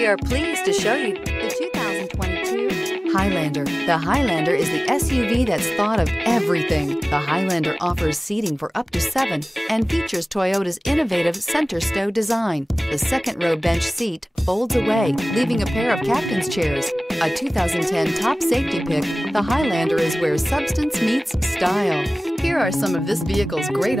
We are pleased to show you the 2022 Highlander. The Highlander is the SUV that's thought of everything. The Highlander offers seating for up to seven and features Toyota's innovative center stow design. The second row bench seat folds away, leaving a pair of captain's chairs. A 2010 top safety pick, the Highlander is where substance meets style. Here are some of this vehicle's great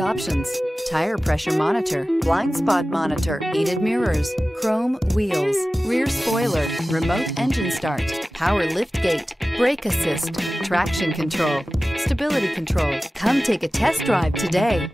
options. Tire pressure monitor, blind spot monitor, heated mirrors, chrome wheels, rear spoiler, remote engine start, power lift gate, brake assist, traction control, stability control. Come take a test drive today.